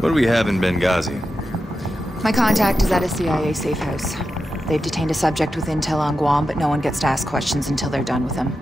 What do we have in Benghazi? My contact is at a CIA safe house. They've detained a subject with intel on Guam, but no one gets to ask questions until they're done with him.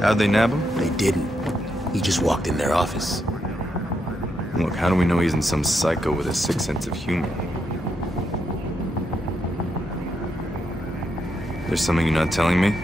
How'd they nab him? They didn't. He just walked in their office. Look, how do we know he isn't some psycho with a sick sense of humor? There's something you're not telling me?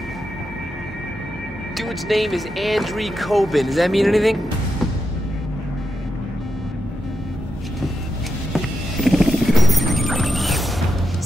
Dude's name is Andrei Kobin. Does that mean anything?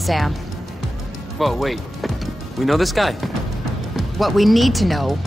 Sam, Whoa, wait. We know this guy? what we need to know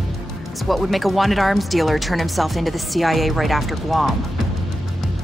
is what would make a wanted arms dealer turn himself into the CIA right after Guam.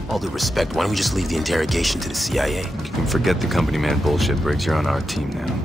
All due respect, why don't we just leave the interrogation to the CIA? You can forget the company man bullshit, Briggs. You're on our team now.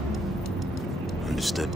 Understood.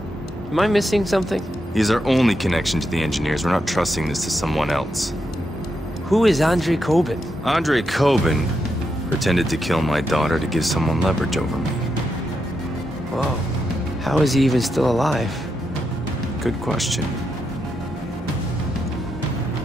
Am I missing something? He's our only connection to the engineers. We're not trusting this to someone else. Who is Andre Kobin? Andre Kobin pretended to kill my daughter to give someone leverage over me. Whoa. How is he even still alive? Good question.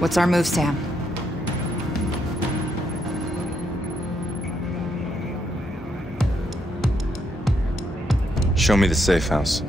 What's our move, Sam? Show me the safe house.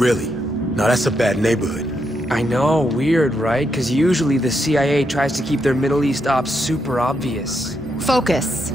Really? Now that's a bad neighborhood. I know, weird, right? Because usually the CIA tries to keep their Middle East ops super obvious. Focus.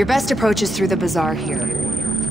Your best approach is through the bazaar here.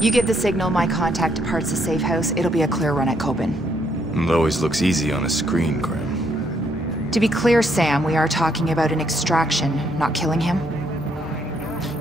You give the signal my contact departs the safe house, it'll be a clear run at Kobin. It always looks easy on a screen, Grim. To be clear, Sam, we are talking about an extraction, not killing him.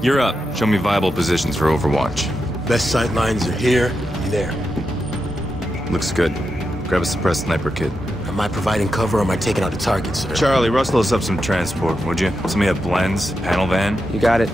You're up. Show me viable positions for Overwatch. Best sight lines are here and there. Looks good. Grab a suppressed sniper kit. Am I providing cover or am I taking out the target, sir? Charlie, rustle us up some transport, would you? Somebody have blends, panel van? You got it.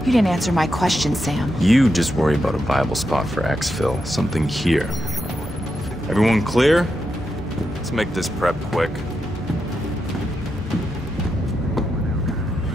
You didn't answer my question, Sam. You just worry about a viable spot for exfil. Something here. Everyone clear? Let's make this prep quick.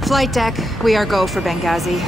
Flight deck, we are go for Benghazi.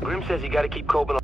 Grim says you gotta keep Kobin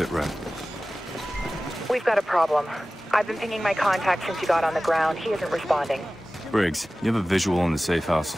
on. Grim, give me a sit rep. We've got a problem. I've been pinging my contact since you got on the ground. He isn't responding. Briggs, you have a visual on the safe house.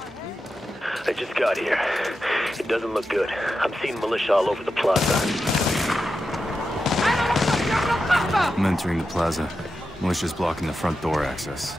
I just got here. It doesn't look good. I'm seeing militia all over the plaza. I'm entering the plaza. Militia's blocking the front door access.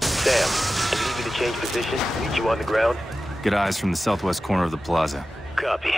Sam, you need me to change position? Meet you on the ground? Get eyes from the southwest corner of the plaza. Copy.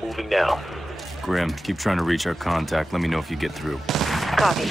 Moving now. Grim, keep trying to reach our contact. Let me know if you get through. Copy.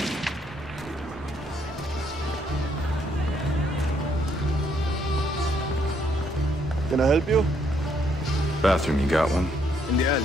Can I help you? Bathroom, you got one? In the alley.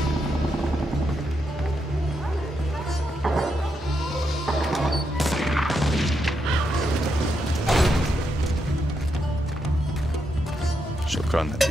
Shukran.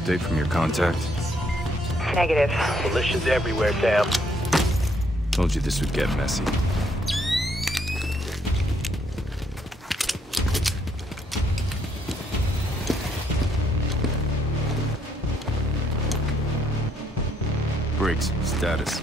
Update from your contact? Negative. Militia's everywhere, Sam. Told you this would get messy. Briggs, status.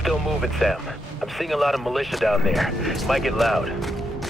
Still moving, Sam. I'm seeing a lot of militia down there. Might get loud.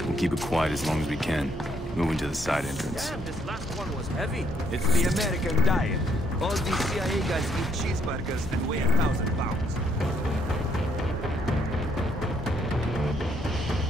We'll keep it quiet as long as we can. Moving to the side entrance. This last one was heavy. It's the American diet. All these CIA guys eat cheeseburgers and weigh a thousand pounds.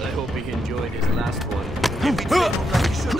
I hope he enjoyed his last one. If it's like should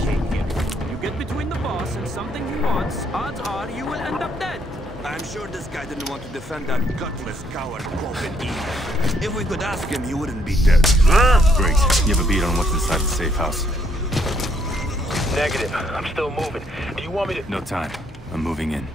Came here. You get between the boss and something he wants, odds are you will end up dead. I'm sure this guy didn't want to defend that gutless coward Corbin either. If we could ask him, he wouldn't be dead. Great. you have a beat on what's inside the safe house? Negative. I'm still moving. Do you want me to... No time. I'm moving in.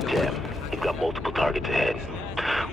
Damn. You've got multiple targets ahead.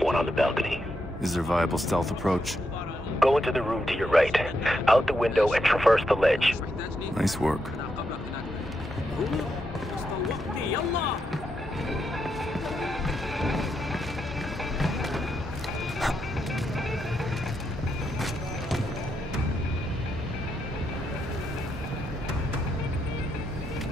One on the balcony. Is there a viable stealth approach? Go into the room to your right, out the window and traverse the ledge. Nice work.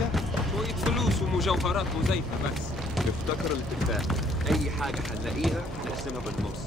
حاجة؟ شوية فلوس ومجوهرات مزيفة بس. افتكر الاتفاق أي حاجة هنلاقيها نقسمها بالنص.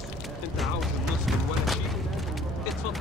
أنت عاوز النص من ولا شيء؟ اتفضل.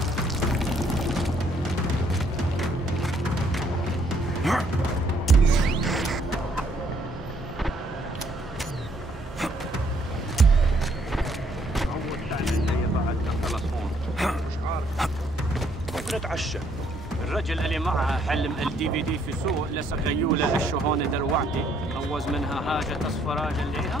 في سوق لسه غيولة اشو هون دلوقتي عوز منها حاجة تصفراج الليها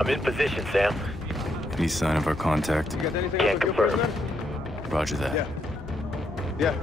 I'm in position, Sam. Any sign of our contact? You got anything Can't on the confirm. prisoner? Roger that. Yeah. Yeah.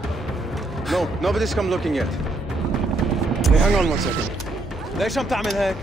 No, nobody's come looking yet. Hey, hang on one second. ليش عم تعمل هيك؟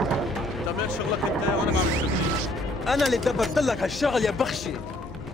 تعمل شغلك انت وانا بعمل شغلي أنا اللي دبرت لك هالشغل يا بخشي.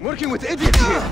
I'm working with idiots here.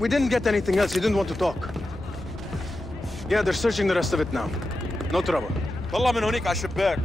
We didn't get anything else. You didn't want to talk. Yeah, they're searching the rest of it now. No trouble. طلع من هنيك على الشباك.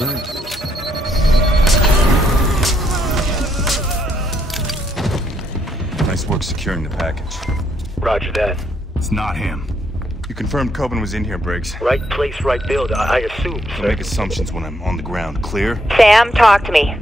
That? Nice work securing the package. Roger that. It's not him. You confirmed Kobin was in here, Briggs. Right place, right build, I, assume, make assumptions when I'm on the ground, clear? Sam, talk to me.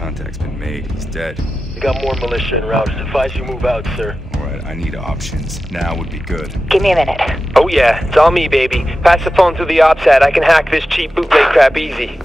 Your contact's been made. He's dead. We got more militia and routers. Advise you move out, sir. All right, I need options. Now would be good. Give me a minute. Oh yeah, it's all me, baby. Pass the phone through the OPSAT. I can hack this cheap bootleg crap easy.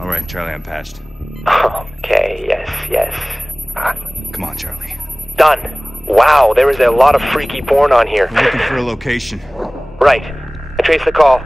All right, Charlie, I'm patched. Okay, yes, yes. Ah, Come on, Charlie. done. Wow, there is a lot of freaky porn on here. I'm looking for a location. Right. I traced the call.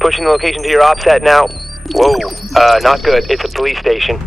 Pushing the location to your OPSAT now. Whoa, uh, not good. It's a police station.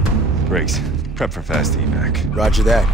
Briggs, prep for fast evac. Roger that.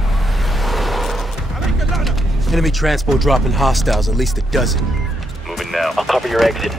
Enemy transport dropping hostiles, at least a dozen. Moving now. I'll cover your exit.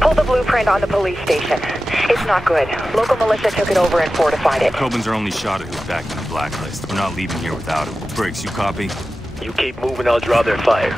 Pull the blueprint on the police station. It's not good. Local militia took it over and fortified it. Kobin's our only shot at who's back in the blacklist. We're not leaving here without him. Briggs, you copy? You keep moving, I'll draw their fire.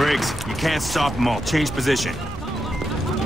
Briggs, you can't stop them all. Change position.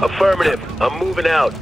Affirmative. I'm moving out.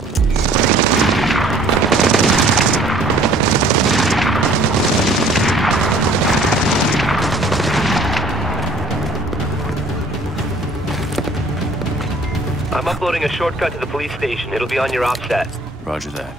I'm uploading a shortcut to the police station. It'll be on your OPSAT. Roger that.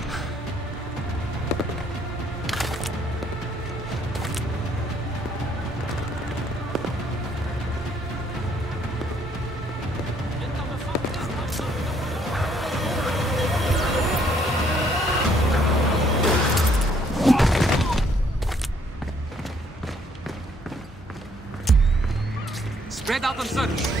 Spread out and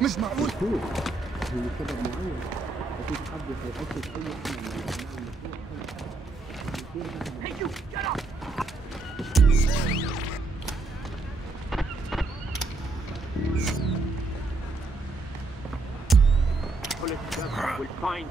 مش معقول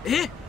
إيه؟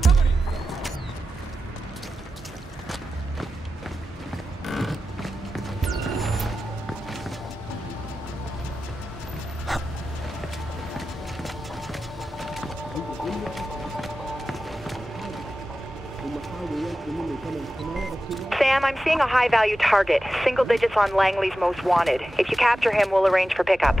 Sam, I'm seeing a high-value target. Single digits on Langley's most wanted. If you capture him, we'll arrange for pickup.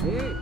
Hey.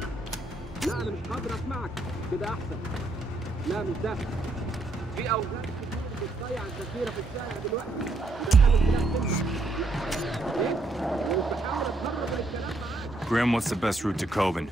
Grim, what's the best route to Kobin?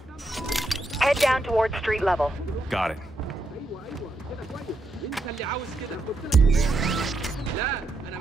Head down towards street level. Got it.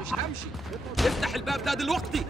مش همشي. افتح الباب ده دلوقتي.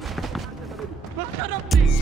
ما تضربنيش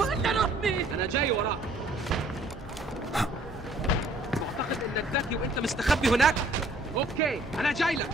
ما تضربنيش أنا جاي وراك. تعتقد إنك ذكي وإنت مستخبي هناك. أوكي أنا جاي لك.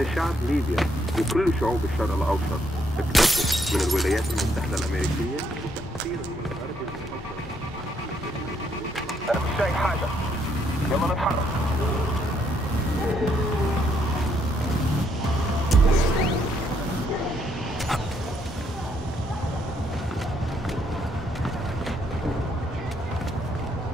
ان شعب ليبيا. وكل شعوب الشرق الأوسط اكتشفوا من الولايات المتحدة الأمريكية وتاثير من الغرب أنا مش شايف حاجة. يلا نتحرك.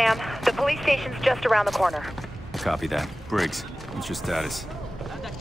Sam. The police station's just around the corner. Copy that. Briggs, what's your status?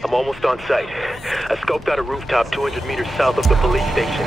I'm almost on site. I scoped out a rooftop 200 meters south of the police station.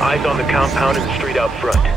Eyes on the compound and the street out front.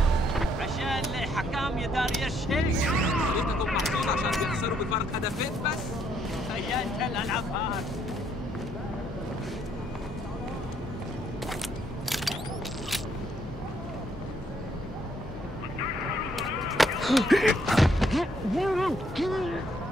Where are you?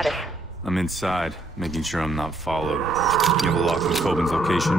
Status? I'm inside, making sure I'm not followed. You have a lock on Kobin's location?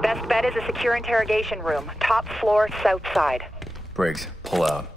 Best bet is a secure interrogation room. Top floor, south side. Briggs, pull out.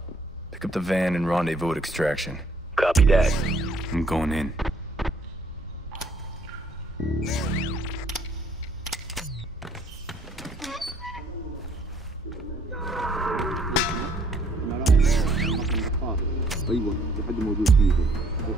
Pick up the van and rendezvous at extraction. Copy that. I'm going in. في حد موجود فيهم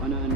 وأنا أن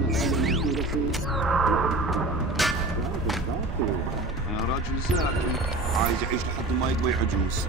أنا راجل ساكن عايز يعيش لحد ما يقوي عجوز.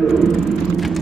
المساعد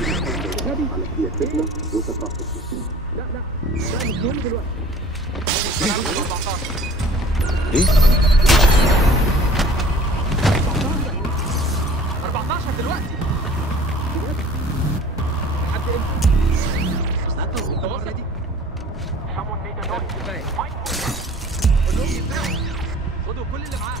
خدوا كل اللي معاه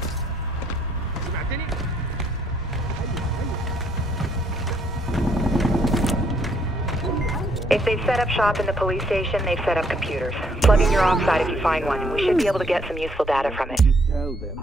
سمعتني؟ If they've set up shop in the police station, they've set up computers. Plug in your offside if you find one, and we should be able to get some useful data from it. Tell them.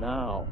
now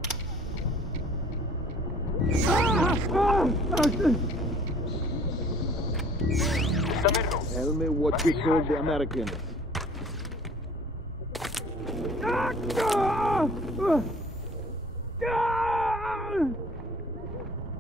Tell me what you told the Americans.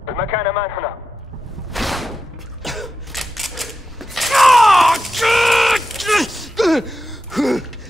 المكان امان هنا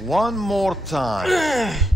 One more time.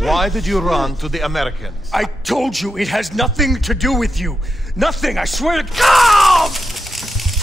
Why did you run to the Americans? I told you it has nothing to do with you. Nothing, I swear to God!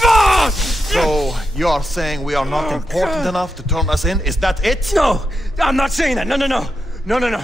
Ah! So, you are saying we are not important enough to turn us in? Is that it? No, I'm not saying that. No, no, no. No, no, no.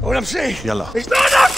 What I'm saying Yalla. is... No, no!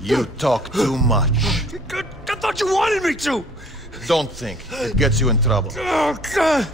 You talk too much. I thought you wanted me to! Don't think. It gets you in trouble. Oh, God!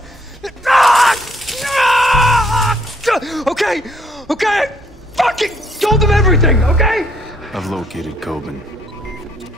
Okay? Okay? Fucking told them everything, okay? I've located Kobin.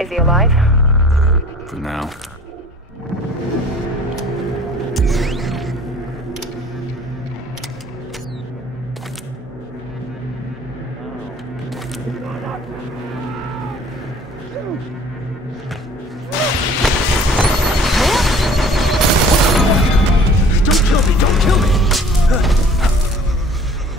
Is he alive? For now.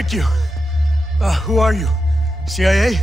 Thank you. Uh, who are you? CIA?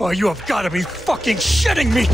Oh, you have got to be fucking shitting me!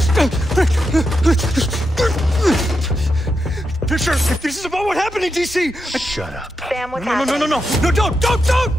Fisher, if this is about what happened in DC... Shut up. Sam, what's no, no, no, no, happening? no, no, don't, don't, don't!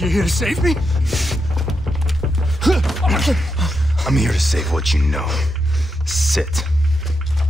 You here to save me? I'm here to save what you know. Sit.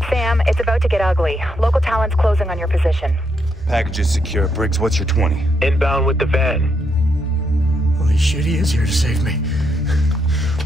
Sam, it's about to get ugly. Local talent's closing on your position. Package is secure. Briggs, what's your 20? Inbound with the van. Holy shit, he is here to save me.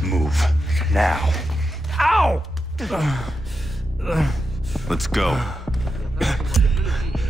Move. Now. Ow! Let's go.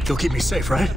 They'll keep me safe, right?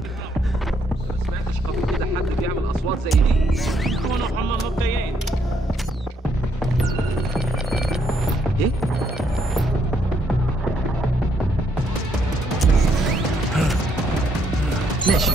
nicht.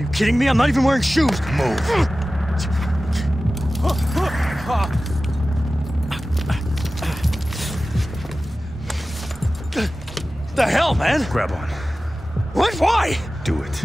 You kidding me? I'm not even wearing shoes. Move. The hell, man? Grab on. What? Why? Do it.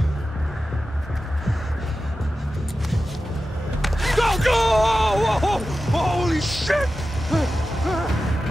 Go, go! Oh, oh, oh, holy shit!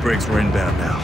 Briggs, we're inbound now.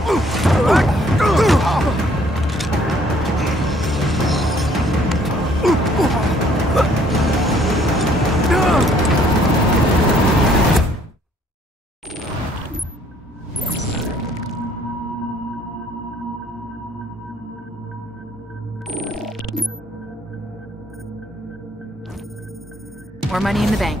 More money in the bank.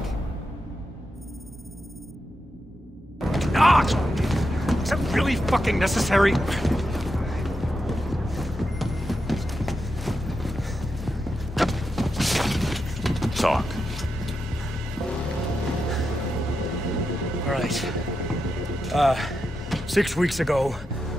Ah! Is that really fucking necessary? Talk. All right. Uh, six weeks ago,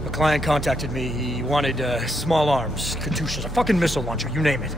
a client contacted me. He wanted uh, small arms, Katyushas, a fucking missile launcher, you name it.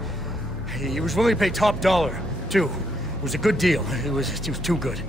He was willing to pay top dollar, too. It was a good deal. It was, it was too good.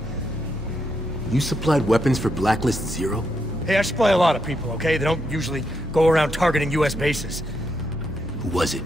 You supplied weapons for Blacklist Zero? Hey, I supply a lot of people, okay? They don't usually go around targeting U.S. bases. Who was it?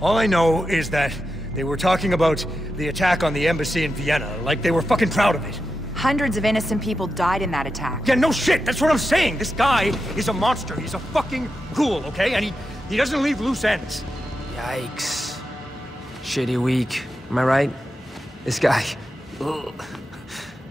All I know is that they were talking about the attack on the embassy in Vienna, like they were fucking proud of it. Hundreds of innocent people died in that attack. Yeah, no shit, that's what I'm saying. This guy is a monster. He's a fucking ghoul, okay? And he, he doesn't leave loose ends. Yikes. Shitty week. Am I right? This guy. Ugh.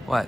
What?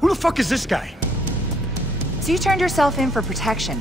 Who the fuck is this guy? So you turned yourself in for protection.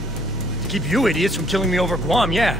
To keep you idiots from killing me over Guam, yeah.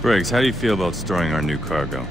Briggs, how do you feel about storing our new cargo?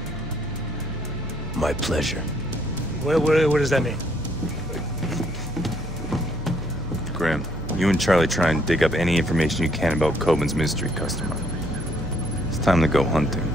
My pleasure. What, what, what does that mean? Grim, you and Charlie try and dig up any information you can about Kobin's mystery customer. It's time to go hunting.